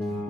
सांसों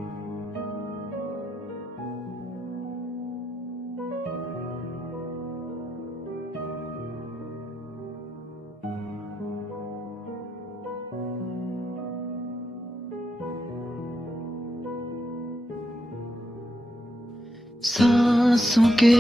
के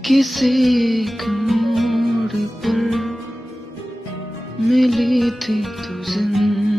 किसी एक मोड़ पर मिली थी तू ज़िंदगी।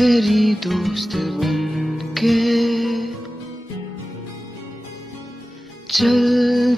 मेरी दोस्त बन के चल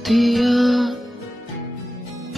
दिया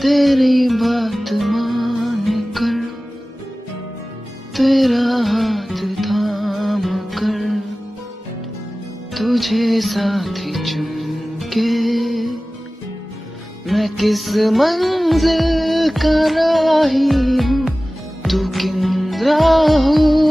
तेरी बात मान कर तेरा हाथ थाम कर, तुझे साथी चुन के मैं किस मंजिल का राही हूँ? तू किन राहों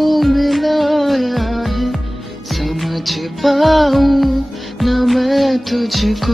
पाऊँ, ना मैं तुझको,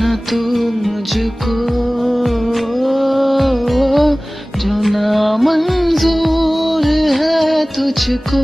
न तू मुझको। जो ना मंजूर है तुझको,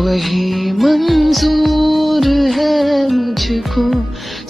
वही मंजूर है मुझको।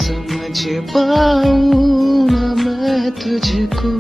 समझ पाऊँ, ना मैं तुझको,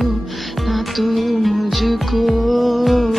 ना तू मुझको।